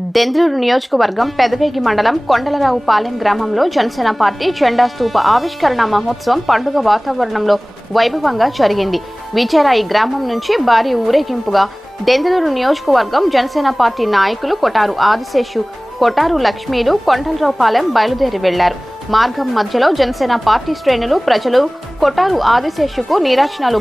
దెందులూరు నియోజకవర్గం పెదవేగి మండలం కొండలరావు పాలెం గ్రామంలో జనసేన పార్టీ జెండా స్తూప ఆవిష్కరణ మహోత్సవం పండుగ వాతావరణంలో వైభవంగా జరిగింది. విజయరాయి గ్రామం నుంచి భారీ ఊరేగింపుగా దెందులూరు నియోజకవర్గం జనసేన పార్టీ నాయకులు కొటారు ఆదిశేషు కొటారు లక్ష్మీలు కొండలరావు పాలెం బయలుదేరి వెళ్ళారు. మార్గం మధ్యలో జనసేన పార్టీ శ్రేణులు ప్రజలు కొటారు ఆదిశేషుకు నీరాజనాలు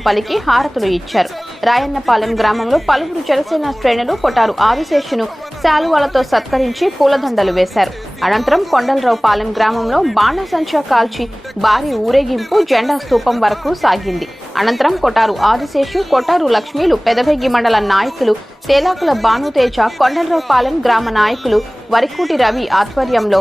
పలికి హారతులు ఇచ్చారు. రాయన్నపాలెం గ్రామంలో పలువురు జనసేన శ్రేణులు కొటారు ఆదిశేషును శాలువాలతో సత్కరించి పూలదండలు వేశారు. అనంతరం కొండలరావు పాలెం గ్రామంలో బాణసంచా కాల్చి భారీ ఊరేగింపు జెండా స్తూపం వరకు సాగింది. అనంతరం కొటారు ఆదిశేషు కొటారు లక్ష్మీలు పెదభెగ్గి మండల నాయకులు తేలాకుల భానుతేజ కొండలరావు పాలెం గ్రామ నాయకులు వరికూటి రవి ఆధ్వర్యంలో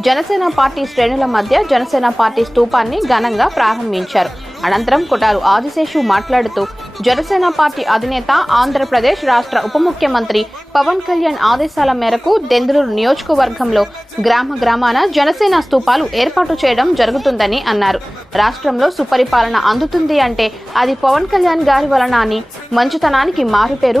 జనసేన పార్టీ శ్రేణుల మధ్య జనసేన పార్టీ స్తూపాన్ని ఘనంగా ప్రారంభించారు. అనంతరం కొటారు ఆదిశేషు మాట్లాడుతూ జనసేన పార్టీ అధినేత ఆంధ్రప్రదేశ్ రాష్ట్ర ఉప ముఖ్యమంత్రి పవన్ కళ్యాణ్ ఆదేశాల మేరకు దెందులూరు నియోజకవర్గంలో గ్రామ గ్రామాన జనసేన స్తూపాలు ఏర్పాటు చేయడం జరుగుతుందని అన్నారు. రాష్ట్రంలో సుపరిపాలన అందుతుంది అంటే అది పవన్ కళ్యాణ్ గారి వలన అని మంచితనానికి మారుపేరు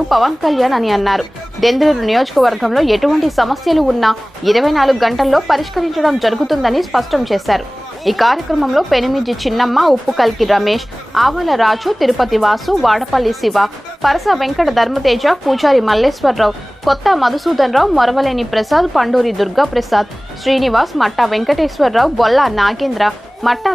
పవన్ కళ్యాణ్ అని అన్నారు. దెందులూరు నియోజకవర్గంలో ఎటువంటి సమస్యలు ఉన్నా ఇరవై నాలుగు గంటల్లో పరిష్కరించడం జరుగుతుందని స్పష్టం చేశారు. ఈ కార్యక్రమంలో పెనిమిజి చిన్నమ్మ ఉప్పుకల్కి రమేష్ ఆవల రాజు తిరుపతి వాసు వాడపల్లి శివ పరస వెంకట ధర్మతేజ పూజారి మల్లేశ్వరరావు కొత్త మధుసూదన్ రావు మొరవలేని ప్రసాద్ పండూరి దుర్గా ప్రసాద్ శ్రీనివాస్ మట్టా వెంకటేశ్వరరావు బొల్ల నాగేంద్ర మట్టా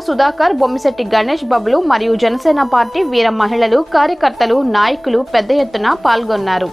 సుధాకర్ బొమ్మిశెట్టి గణేష్ బబులు మరియు జనసేన పార్టీ వీర మహిళలు కార్యకర్తలు నాయకులు పెద్ద ఎత్తున పాల్గొన్నారు.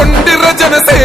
కాసుకొండిర జనసే.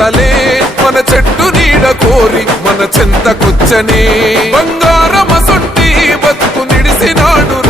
అసలే మన చెట్టు నీడ కోరి మన చెంతకొచ్చని బంగారమసొంటి బతుకు నిడిసినాడురా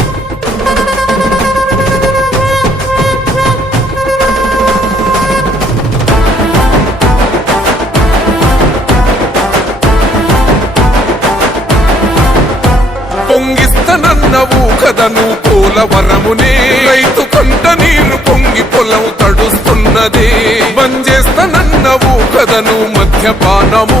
కదను పోలవరమునే రైతు కొంట నీరు పొంగి పొలం తడుస్తున్నది. బంజేస్తనన్నవు కదను మద్యపానము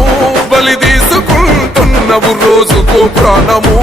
బలి తీసుకుంటున్నవు రోజు ప్రాణము.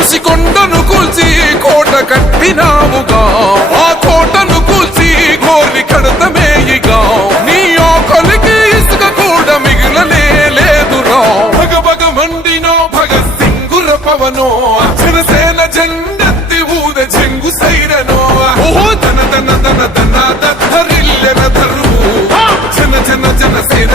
ఋషికొండను కూల్చి కోట కట్టినావుగా. ఆ కోటను కూల్చి కోరి కడతమేయిగా నీ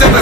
జన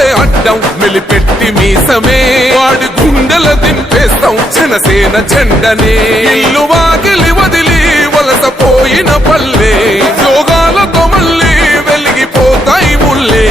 వస్తే అడ్డం మిలిపెట్టి మీసమే. వాడి గుండెల దింపేస్తాం జనసేన జెండనే. ఇల్లు వాకిలి వదిలి వలస పోయిన పల్లె. యోగాలతో మళ్ళీ వెలిగిపోతాయి ముల్లే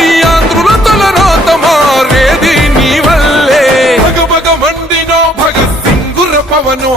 ఈ ఆంధ్రుల తలరాత మారేది నీ వల్లే. భగభగ మండినో భగత్ సింగుర పవనో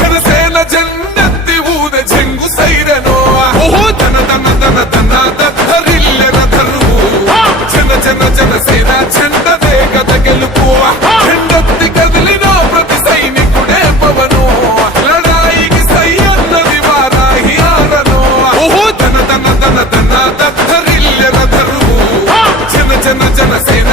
జనసేన జెండెత్తి ఊద చెంగు సైరనో. ఓహో ధన ధన ధన ధన Satan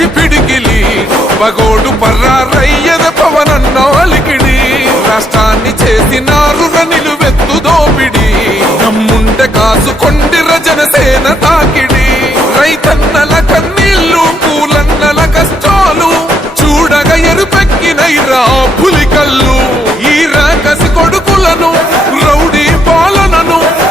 ఎత్తి పిడికిలి. పగోడు పర్రారయ్యద పవనన్న అలికిడి. రాష్ట్రాన్ని చేసినారు నిలువెత్తు దోపిడి. దమ్ముండె కాసుకొండిర జనసేన తాకిడి.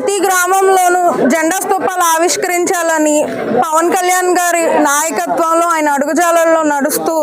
ప్రతి గ్రామంలోనూ జెండా స్తూపాలు ఆవిష్కరించాలని పవన్ కళ్యాణ్ గారి నాయకత్వంలో ఆయన అడుగుజాలల్లో నడుస్తూ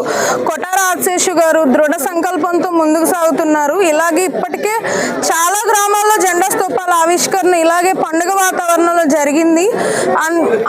కొటార ఆశేషు గారు దృఢ సంకల్పంతో ముందుకు సాగుతున్నారు. ఇలాగే ఇప్పటికే చాలా గ్రామాల్లో జెండా స్తూపాల ఆవిష్కరణ ఇలాగే పండుగ వాతావరణంలో జరిగింది.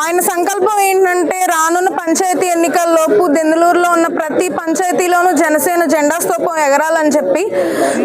ఆయన సంకల్పం ఏంటంటే రానున్న పంచాయతీ ఎన్నికల్లోపు దెందులూరులో ఉన్న ప్రతి పంచాయతీలోనూ జనసేన జెండా స్తూపం ఎగరాలని చెప్పి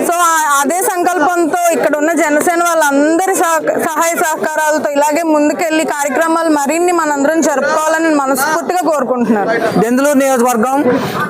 సో అదే సంకల్పంతో ఇక్కడ ఉన్న జనసేన వాళ్ళందరి సహ- సహాయ సహకారాలతో ఇలాగే ముందుకెళ్ళి కార్యక్రమాలు మరిన్ని మనందరం జరుపుకోవాలని మనస్ఫూర్తిగా కోరుకుంటున్నారు దెందులూరు నియోజకవర్గం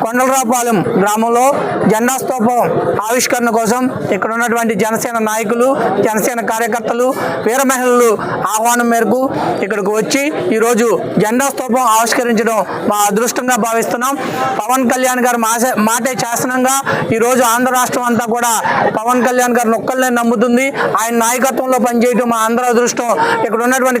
కొండలరావుపాలెం గ్రామంలో జెండా స్తూపం ఆవిష్కరణ కోసం ఇక్కడ ఉన్నటువంటి జనసేన నాయకులు జనసేన కార్యకర్తలు వీర మహిళలు ఆహ్వానం మేరకు ఇక్కడికి వచ్చి ఈరోజు జెండా స్తూపం ఆవిష్కరించడం మా అదృష్టంగా భావిస్తున్నాం. పవన్ కళ్యాణ్ గారు మాటే శాసనంగా ఈరోజు ఆంధ్ర రాష్ట్రం అంతా కూడా పవన్ కళ్యాణ్ గారు ఒక్కళ్ళనే నమ్ముతుంది. ఆయన నాయకత్వంలో పనిచేయడం మా అందరి అదృష్టం ఇక్కడ ఉన్నటువంటి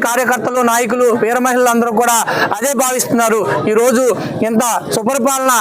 కార్యకర్తలు నాయకులు వీర మహిళలు అందరూ కూడా అదే భావిస్తున్నారు. ఈరోజు ఇంత సుపరిపాలన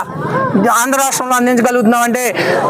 ఆంధ్ర రాష్ట్రంలో అందించగలుగుతున్నాం అంటే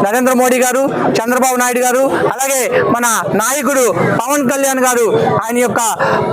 నరేంద్ర మోడీ గారు చంద్రబాబు నాయుడు గారు అలాగే మన నాయకుడు పవన్ కళ్యాణ్ గారు ఆయన యొక్క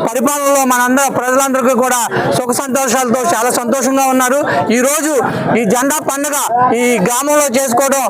పరిపాలనలో మనందరూ ప్రజలందరికీ కూడా సుఖ సంతోషాలతో చాలా సంతోషంగా ఉన్నారు. ఈ రోజు ఈ జెండా పండుగ ఈ గ్రామంలో చేసుకోవడం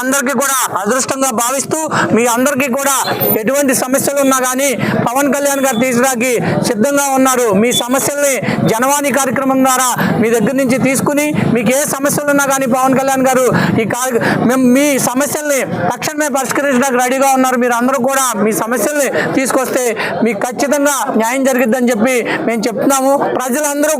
అందరికీ కూడా అదృష్టంగా భావిస్తూ మీ అందరికీ కూడా ఎటువంటి సమస్యలు ఉన్నా కానీ పవన్ కళ్యాణ్ గారు తీర్చడానికి సిద్ధంగా ఉన్నారు. మీ సమస్యల్ని జనవాణి కార్యక్రమం ద్వారా మీ దగ్గర నుంచి తీసుకుని మీకు ఏ సమస్యలు ఉన్నా కానీ పవన్ కళ్యాణ్ గారు ఈ కార్య మేము మీ సమస్యల్ని తక్షణమే పరిష్కరించడానికి రెడీగా ఉన్నారు. మీరు అందరూ కూడా మీ సమస్యల్ని తీసుకొస్తే మీకు ఖచ్చితంగా న్యాయం జరిగిద్దని చెప్పి మేము చెప్తున్నాము. ప్రజలందరూ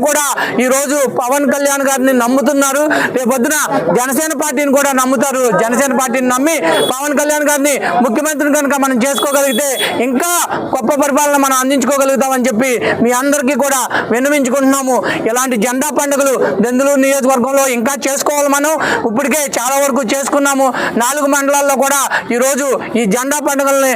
కూడా ఈ రోజు పవన్ కళ్యాణ్ గారిని నమ్ముతున్నారు. రేపొద్దున జనసేన పార్టీని కూడా నమ్ముతారు. జనసేన పార్టీని నమ్మి పవన్ కళ్యాణ్ గారిని ముఖ్యమంత్రిని కనుక మనం చేసుకోగలిగితే ఇంకా గొప్ప పరిపాలన మనం అందించుకోగలుగుతామని చెప్పి మీ అందరికీ కూడా విన్నవించుకుంటున్నాము. ఇలాంటి జెండా పండుగలు దెందులూరు నియోజకవర్గంలో ఇంకా చేసుకోవాలి మనం. ఇప్పటికే చాలా వరకు చేసుకున్నాము. నాలుగు మండలాల్లో కూడా ఈరోజు ఈ జెండా పండుగల్ని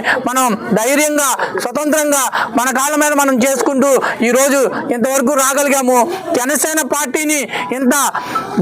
మనం ధైర్యంగా స్వతంత్రంగా మన కాళ్ళ మీద మనం చేసుకుంటూ ఈరోజు ఇంతవరకు రాగలిగాము. జనసేన పార్టీని ఇంత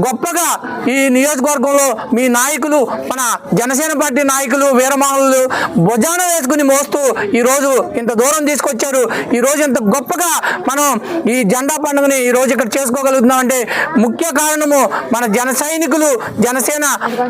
గొప్పగా ఈ నియోజకవర్గంలో మీ నాయకులు మన జనసేన పార్టీ నాయకులు వీరమానులు భుజాన వేసుకుని మోస్తూ ఈరోజు ఇంత దూరం తీసుకొచ్చారు. ఈ రోజు ఇంత గొప్పగా మనం ఈ జెండా పండుగని ఈ రోజు ఇక్కడ చేసుకోగలుగుతున్నాం అంటే ముఖ్య కారణము మన జన సైనికులు జనసేన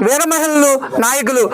వీర మహిళలు నాయకులు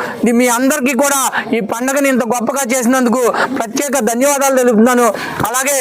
మీ అందరికీ కూడా ఈ పండుగని ఇంత గొప్పగా చేసినందుకు ప్రత్యేక ధన్యవాదాలు తెలుపుతున్నాను. అలాగే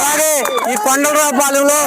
అలాగే ఈ కొండలపాలెంలో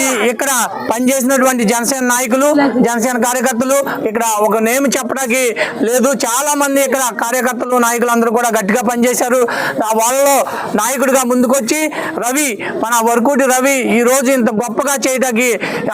ఈ ఇక్కడ పనిచేసినటువంటి జనసేన నాయకులు జనసేన కార్యకర్తలు ఇక్కడ ఒక నేమ్ చెప్పడానికి లేదు. చాలా మంది ఇక్కడ కార్యకర్తలు నాయకులు అందరూ కూడా గట్టిగా పనిచేశారు. ఆ వాళ్ళలో నాయకుడిగా ముందుకొచ్చి రవి మన వర్కూటి రవి ఈ రోజు ఇంత గొప్పగా చేయడానికి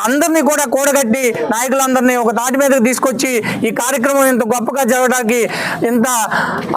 అందరినీ కూడా కూడగట్టి నాయకులందరినీ ఒక తాటి మీదకి తీసుకొచ్చి ఈ కార్యక్రమం ఇంత గొప్పగా జరగడానికి ఇంత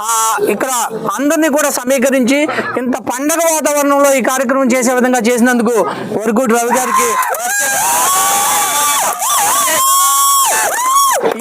ఆ, ఇక్కడ అందరినీ కూడా సమీకరించి ఇంత పండగ వాతావరణంలో ఈ కార్యక్రమం చేసే విధంగా చేసినందుకు వర్కూటి రవి గారికి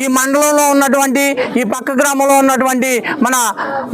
ఈ మండలంలో ఉన్నటువంటి ఈ పక్క గ్రామంలో ఉన్నటువంటి మన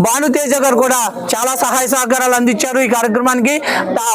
భానుతేజ గారు కూడా చాలా సహాయ సహకారాలు అందించారు ఈ కార్యక్రమానికి.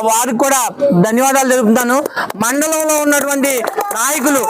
వారికి కూడా ధన్యవాదాలు తెలుపుతాను. మండలంలో ఉన్నటువంటి నాయకులు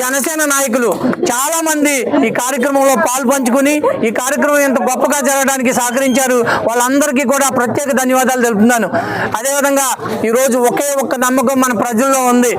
జనసేన నాయకులు చాలా మంది ఈ కార్యక్రమంలో పాల్పంచుకుని ఈ కార్యక్రమం ఎంత గొప్పగా జరగడానికి సహకరించారు. వాళ్ళందరికీ కూడా ప్రత్యేక ధన్యవాదాలు తెలుపుతున్నాను. అదేవిధంగా ఈరోజు ఒకే ఒక్క నమ్మకం మన ప్రజల్లో ఉంది.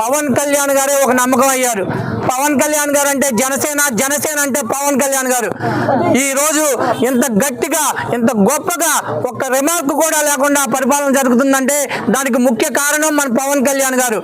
పవన్ కళ్యాణ్ గారే ఒక నమ్మకం అయ్యారు. పవన్ కళ్యాణ్ గారు అంటే జనసేన జనసేన అంటే పవన్ కళ్యాణ్ గారు. ఈ రోజు ఇంత గట్టిగా ఇంత గొప్పగా ఒక్క రిమార్క్ కూడా లేకుండా పరిపాలన జరుగుతుందంటే దానికి ముఖ్య కారణం మన పవన్ కళ్యాణ్ గారు.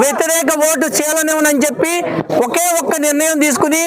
వ్యతిరేక ఓటు చేయలనివ్వనని చెప్పి ఒకే ఒక్క నిర్ణయం తీసుకుని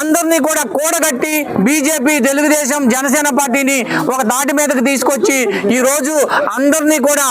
అందరినీ కూడా కూడగట్టి బీజేపీ తెలుగుదేశం జనసేన పార్టీని ఒక దాటి మీదకి తీసుకొచ్చి ఈ రోజు అందరినీ కూడా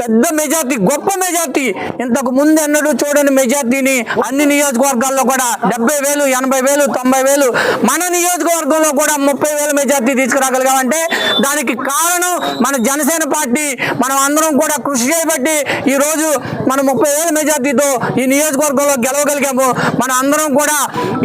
పెద్ద మెజార్టీ గొప్ప మెజార్టీ ఇంతకు ముందు ఎన్నడూ చూడని మెజార్టీని అన్ని నియోజకవర్గాల్లో కూడా డెబ్బై వేలు ఎనభై వేలు తొంభై వేలు మన నియోజకవర్గంలో కూడా ముప్పై వేల మెజార్టీ తీసుకురాగలిగామంటే దానికి కారణం మన జనసేన పార్టీ. మనం అందరం కూడా కృషి చేయబట్టి ఈ రోజు మన ముప్పై వేల మెజార్టీతో ఈ నియోజకవర్గంలో గెలవగలిగాము. మన అందరం కూడా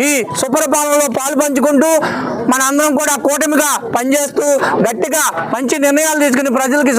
ఈ సుపరిపాలనలో పాలు పంచుకుంటూ మన అందరం కూడా కూటమిగా పనిచేస్తూ గట్టిగా మంచి నిర్ణయాలు తీసుకుని ప్రజలకి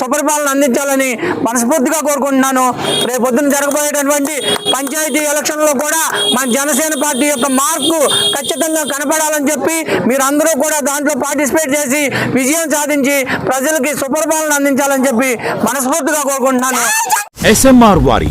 సుపరిపాలన అందించాలని మనస్ఫూర్తిగా కోరుకుంటున్నాను. రేపొద్దున జరగబోయేటటువంటి పంచాయతీ ఎలక్షన్లో కూడా మన జనసేన పార్టీ యొక్క మార్పు ఖచ్చితంగా కనపడాలని చెప్పి మీరందరూ కూడా దాంట్లో పార్టిసిపేట్ చేసి విజయం సాధించి ప్రజలకి సుపరిపాలన అందించాలని చెప్పి మనస్ఫూర్తిగా కోరుకుంటున్నాను. ఎస్ఎంఆర్ వారి